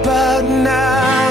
about now?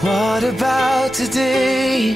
What about today?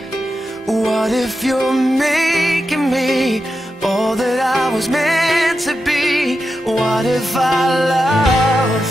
What if you're making me all that I was meant to be? What if our love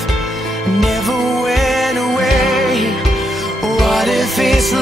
never went away? What if it's?